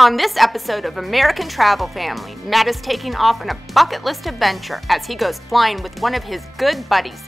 On this episode of American Travel Family, Matt is taking off on a bucket list adventure as he goes flying with one of his good buddies,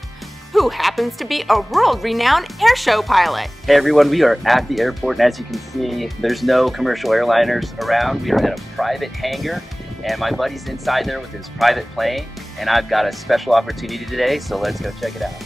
who happens to be a world renowned airshow pilot. Hey everyone, we are at the airport, and as you can see, there's no commercial airliners around. We are at a private hangar, and my buddy's inside there with his private plane, and I've got a special opportunity today, so let's go check it out.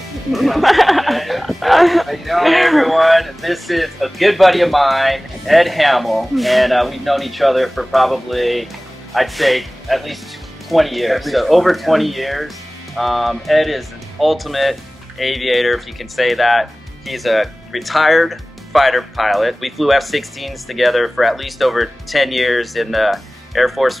How you doing, everyone? This is a good buddy of mine, Ed Hamill, and uh, we've known each other for probably, I'd say, at least 20 years. least So over 20, 20 years. Um, Ed is an ultimate aviator, if you can say that. He's a retired fighter pilot. We flew F-16s together for at least over 10 years in the Air Force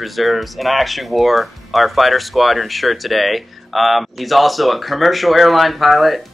Reserves, and I actually wore our fighter squadron shirt today. Um, he's also a commercial airline pilot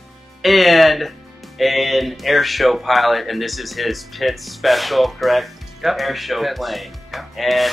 and an air show pilot, and this is his Pitts special, correct? Yep. Air show Pitts. plane. Yep. And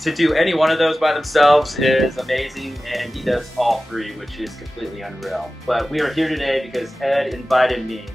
to do any one of those by themselves is amazing, and he does all three, which is completely unreal. But we are here today because Ed invited me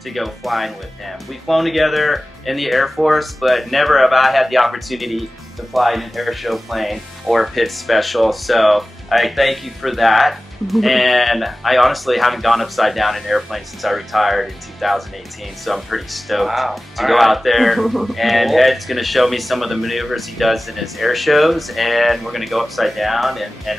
to go flying with him. We've flown together in the Air Force, but never have I had the opportunity to fly in an air show plane or a Pitts special. So I thank you for that. and I honestly haven't gone upside down in an airplane since I retired in 2018, so I'm pretty stoked Wow. to All go right. out there. And Cool. Ed's going to show me some of the maneuvers he does in his air shows, and we're going to go upside down and, and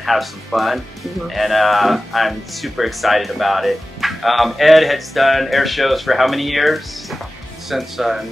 have some fun. And uh, I'm super excited about it. Um, Ed has done air shows for how many years? Since uh,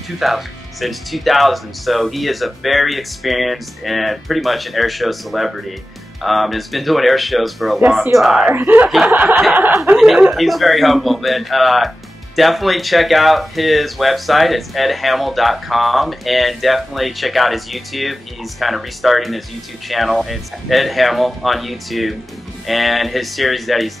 2000. Since 2000. So he is a very experienced and pretty much an air show celebrity. Um, has been doing air shows for a long time. Yes, you are. He- he's very humble, but uh, definitely check out his website. It's edhamill.com, and definitely check out his YouTube. He's kind of restarting his YouTube channel. It's Ed Hamill on YouTube, and his series that he's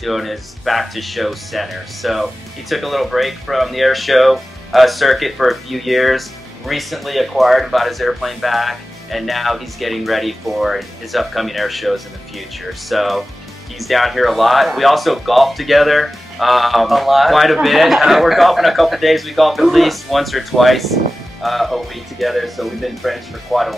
doing is Back to Show Center. So he took a little break from the air show uh, circuit for a few years. Recently acquired, and bought his airplane back, and now he's getting ready for his upcoming air shows in the future. So he's down here a lot. We also golf together um, A lot? quite a bit. Uh, we're golfing a couple days. We golf at least once or twice uh, a week together. So we've been friends for quite a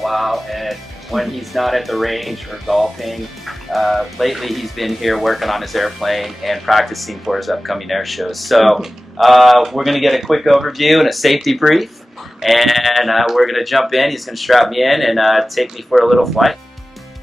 while. And when he's not at the range or golfing, uh, lately he's been here working on his airplane and practicing for his upcoming air shows. So uh, we're going to get a quick overview and a safety brief. And uh, we're going to jump in. He's going to strap me in and uh, take me for a little flight.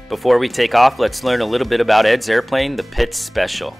Before we take off, let's learn a little bit about Ed's airplane, the Pitts Special.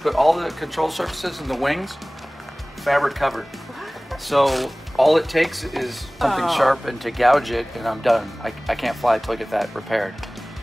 Put all the control surfaces and the wings fabric covered. So all it takes is something Oh. sharp and to gouge it, and I'm done. I, I can't fly until I get that repaired.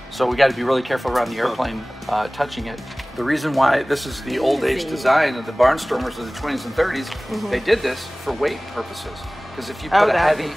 So we got to be really careful around the airplane uh, touching it. The reason why this is the old age design of the barnstormers of the 20s and 30s, they did this for weight purposes. Because if you put Oh, a heavy,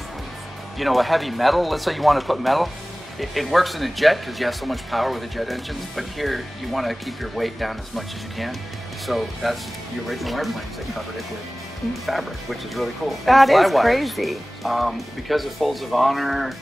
you know, a heavy metal, let's say you want to put metal, it, it works in a jet because you have so much power with the jet engines, but here you want to keep your weight down as much as you can. So that's the original airplanes, they covered it with fabric, which is really cool. That wires. crazy. Um, because of Folds of Honor,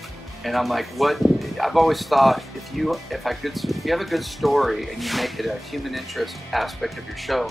and I'm like, what? I've always thought if you if I could if you have a good story and you make it a human interest aspect of your show,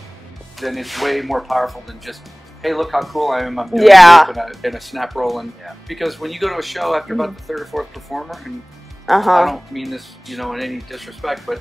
then it's way more powerful than just hey look how cool I am I'm doing Yeah. a loop a, and a snap roll and Yeah. because when you go to a show after about the third or fourth performer and Uh I don't mean this you know in any disrespect but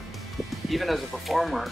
even as a performer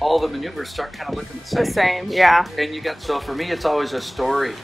all the maneuvers start kind of looking the same The same. Yeah. and you got so for me it's always a story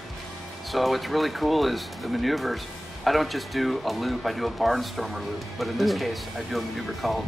so what's really cool is the maneuvers i don't just do a loop i do a barnstormer loop but in this Mhm. case i do a maneuver called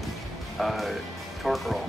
uh, torque roll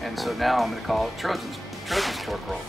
and so now i'm going to call it trojan's trojan's torque roll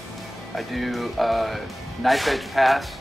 i do a knife edge pass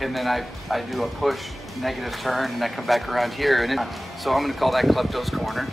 and then i, I do a push negative turn and i come back around here and it, so i'm going to call that klepto's corner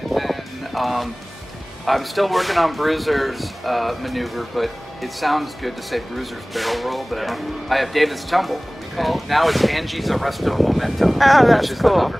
and then um, I'm still working on Bruiser's uh, maneuver, but it sounds good to say Bruiser's barrel roll, but I don't. I have David's tumble. Now it's Angie's Arresto Momentum. Oh, that's which is cool.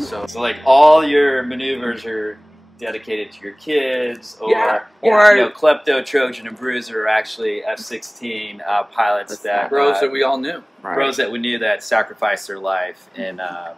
So So like all your maneuvers are dedicated to your kids, or Yeah, Or you know, Klepto, Trojan, and Bruiser are actually F-16 uh, pilots That's that bros uh, that we all knew. right. bros that we knew that sacrificed their life in uh,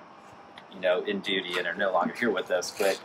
you know, in duty and are no longer here with us, but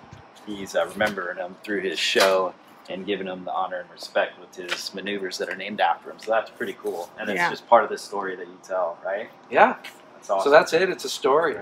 he's uh, remembering them through his show and giving them the honor and respect with his maneuvers that are named after him. So that's pretty cool, and it's Yeah. just part of the story that you tell, right? Yeah. That's awesome. So that's it. It's a story.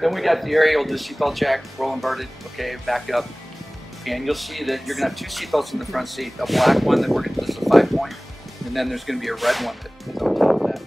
Then we got the aerial, the seatbelt check, roll inverted. Okay, back up, and you'll see that you're gonna have two seatbelts in the front seat. A black one that we're gonna this is a five point, and then there's gonna be a red one that is on top of that,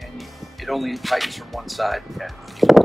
and you, it only tightens from one side. Okay.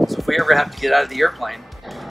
So if we ever have to get out of the airplane,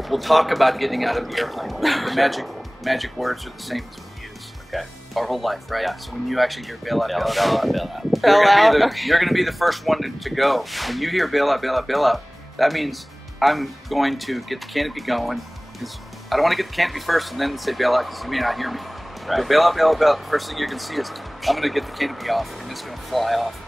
we'll talk about getting out of the airplane. The magic magic words are the same as we use okay. Our whole life, right? Yeah. So when you actually hear bail out, Bail bail out, out, bail bail out. You're gonna, be the, you're gonna be the first one to, to go. When you hear bail out, bail out, bail out, that means I'm going to get the canopy going because I don't want to get the canopy first and then say bail out because you may not hear me. Right. So bail out, bail out. The first thing you're gonna see is I'm gonna get the canopy off and it's gonna fly off.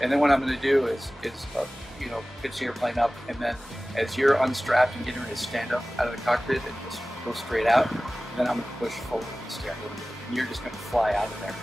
And then what I'm gonna do is is uh, you know pitch the airplane up and then as you're unstrapped and getting ready to stand up out of the cockpit and just go straight out, then I'm gonna push forward and stand a little bit, and you're just gonna fly out of there.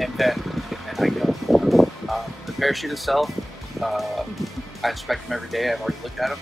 And then and then I go. Um, the parachute itself, uh, I inspect them every day. I've already looked at them.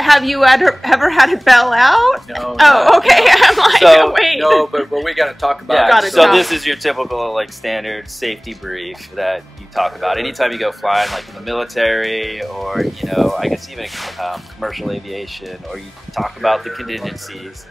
Have you ever, ever had it bell out? No. Oh, okay. I'm like, So, wait. No, but, but we got to talk about Yeah, it. So talk. this is your typical like standard safety brief that you talk about anytime you go flying, like in the military or you know, I guess even um, commercial aviation, or you talk about the contingencies.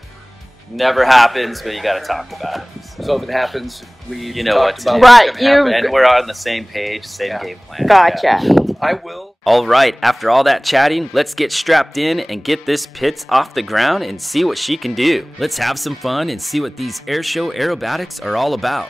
Never happens, but you got to talk about it. So- So if it happens, we You know talked what to about do. what's Right, you- and we're on the same page, same Yeah. game plan. Gotcha. Yeah. I will. All right, after all that chatting, let's get strapped in and get this Pitts off the ground and see what she can do. Let's have some fun and see what these airshow aerobatics are all about.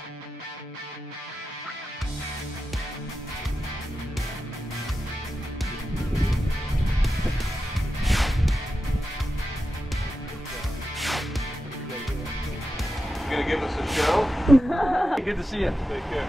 Good to see you. Take care.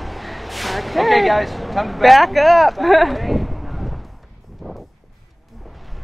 Okay. Okay, guys, time to Back up. Back away.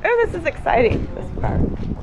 Oh, this is exciting. This part.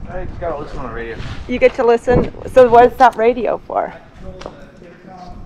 I just gotta listen on the radio. You get to listen. So, what is that radio for?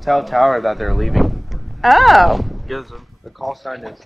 Tell Tower that they're leaving. Oh. Gives them the call sign is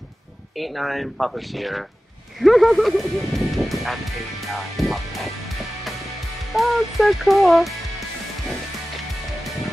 eight nine Papa Sierra and eight nine Papa. Oh, it's so cool.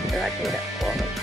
Here, I can get forward.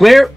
Clear.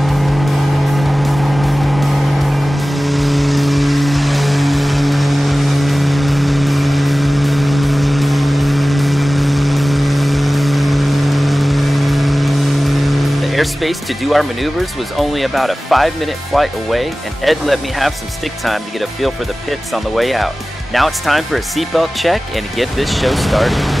Do our maneuvers was only about a five minute flight away, and Ed let me have some stick time to get a feel for the Pitts on the way out. Now it's time for a seatbelt check and get this show started.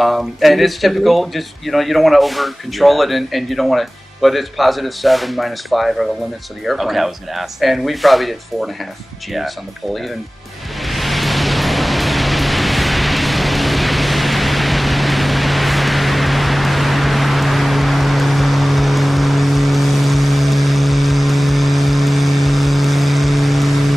Um, and it's typical. Just you know, you don't want to over control Yeah. it, and, and you don't want to. But it's positive seven, minus five are the limits of the airplane. Okay, I was gonna ask. That. and we probably did four and a half G's Yeah. on the pulley, Yeah. and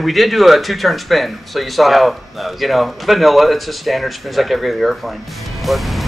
and we did do a two-turn spin. So you saw Yeah, how you know vanilla. It's a standard spins like every other airplane, but.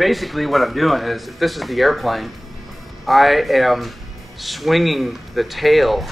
Basically what I'm doing is, if this is the airplane, I am swinging the tail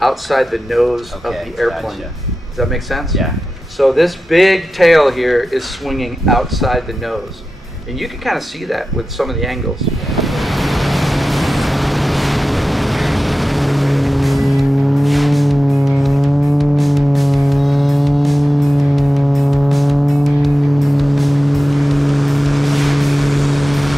outside the nose Okay, of the airplane. gotcha. Does that make sense? Yeah. So this big tail here is swinging outside the nose. And you can kind of see that with some of the angles.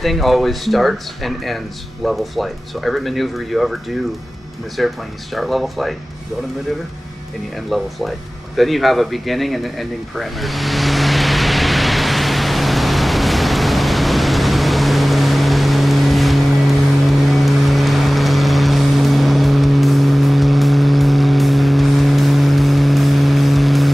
Everything always starts and ends level flight. So every maneuver you ever do in this airplane, you start level flight, you go to maneuver, and you end level flight. Then you have a beginning and an ending parameter.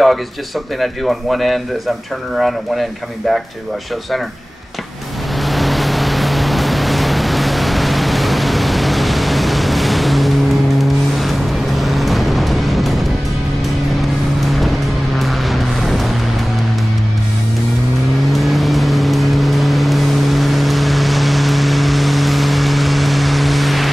Dog is just something I do on one end as I'm turning around and one end coming back to uh, show center.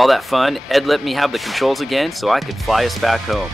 all that fun, Ed let me have the controls again so I could fly us back home.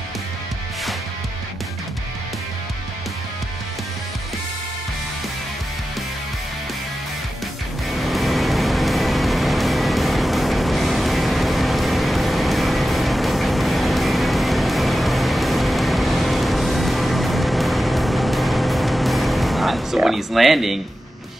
So when he's landing,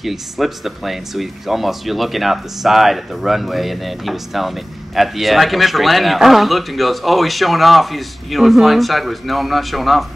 he slips the plane, so he's almost you're looking out the side at the runway, and then he was telling me at the So end. when I came in for landing, he probably Uh-huh. looked and goes, "Oh, he's showing off. He's you know flying sideways." No, I'm not showing off.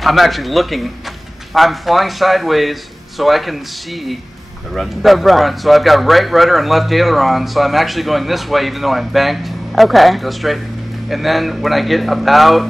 I'm actually looking. I'm flying sideways so I can see the runway. The the run. front. So I've got right rudder and left aileron. So I'm actually going this way, even though I'm banked. Okay. Go straight. And then when I get about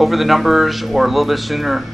over the numbers or a little bit sooner,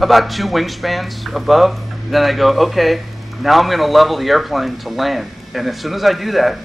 about two wingspans above, then I go, okay, now I'm going to level the airplane to land. And as soon as I do that,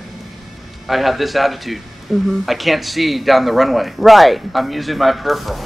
I have this attitude. Mm-hmm. I can't see down the runway. Right. I'm using my peripheral.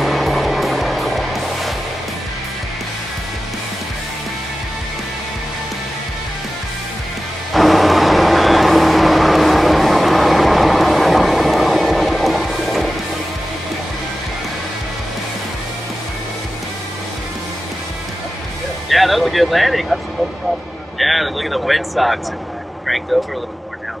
Windsocks. Uh, cranked over a little more now.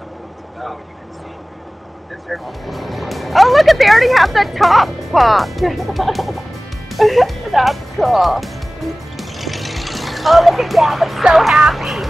Oh, look at they already have the top popped. That's cool. Oh, look at Dad. I'm so happy.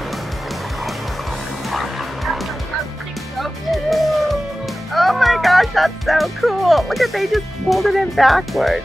Oh my gosh, that's so cool. Look at they just pulled it in backwards.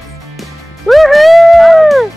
Woohoo!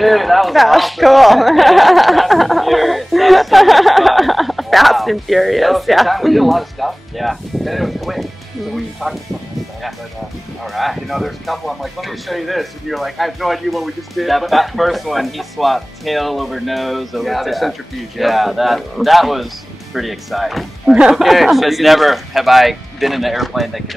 Dude, that was That was awesome. cool. Fast and Furious. That was so much fun. Fast and Furious, yeah. That was a good time. We did a lot of stuff. Yeah. And it was quick. So we can talk to some of that stuff. But, uh, All right. you know, there's a couple I'm like, let me show you this. And you're like, I have no idea what we just did. That, that first one, he swapped tail over nose over yeah, the centrifuge. Yeah, that that was pretty exciting. Okay, so Because you never have I been in an airplane that could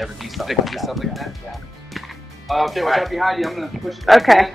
ever do They something can like do that. something like that. Yeah. Uh, okay, what's up behind you? I'm gonna push it back Okay.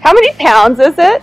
In. How many pounds is it?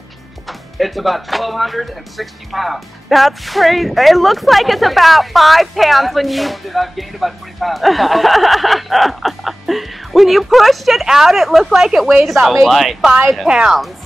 It's about 1,260 pounds. That's crazy. It looks like it's about five pounds when you I've gained about 20 pounds. when you pushed it out. It looked like it weighed about So maybe light. five Yeah. pounds.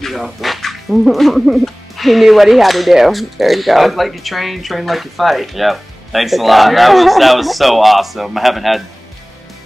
you know, he knew what he had to do. There you fight go. like you train, train like you fight. Yep. Thanks a lot. job. That was that was so awesome. I haven't had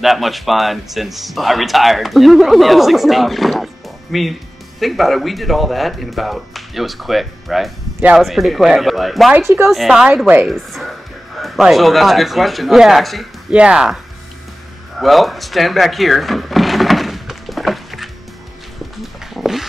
that much fun since I retired from the F-16. I mean, think about it. We did all that in about. It was quick, right? Yeah, it was I mean, pretty quick. yeah, like- Why'd you go And- sideways? Like, so that's a good uh, question. On Yeah. taxi? Yeah. Well, stand back here.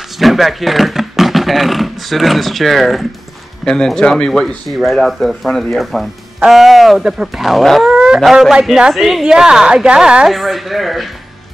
Stand back here and sit in this chair, and then tell me what you see right out the front of the airplane. Oh, the propeller, or nothing. like Can't nothing? see. Yeah, I guess. Stay right there.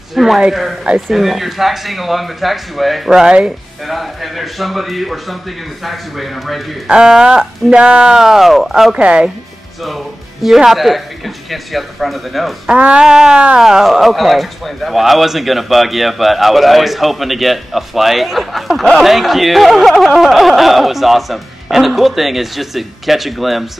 Stay I'm right like, there. I see And then that. you're taxiing along the taxiway, Right. and, I, and there's somebody or something in the taxiway, and I'm right here. Uh, no. Okay. So You have to- because you can't see out the front of the nose. Oh, I like to okay. explain it that Well. I wasn't gonna bug you, but I was But I- always hoping to get a flight. Thank you. that was awesome. And the cool thing is just to catch a glimpse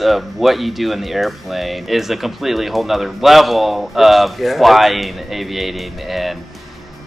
of what you do in the airplane is a completely whole nother level of Yeah. flying, aviating, and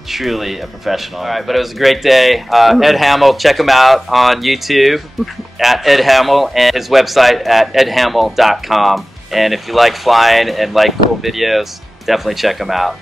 truly a professional. All right, but it was a great day. Uh, Ed Hamill, check him out on YouTube at Ed Hamill and his website at edhamill.com. And if you like flying and like cool videos, definitely check him out.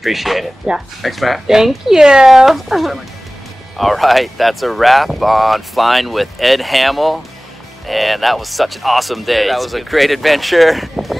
Appreciate it. Yeah. Thanks, Matt. Thank you. All right, that's a wrap on Flying with Ed Hamill. And that was such an awesome day. That was a great adventure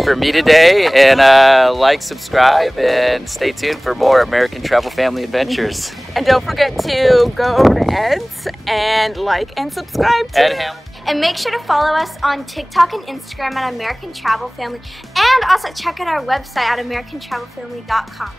for me today. And uh, like, subscribe, and stay tuned for more American Travel Family Adventures. And don't forget to go over to Ed's and like and subscribe to Ed Hamill. And make sure to follow us on TikTok and Instagram at American Travel Family and also check out our website at AmericanTravelFamily.com.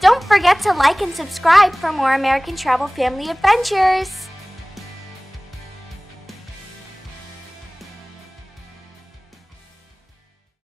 Don't forget to like and subscribe for more American Travel Family adventures.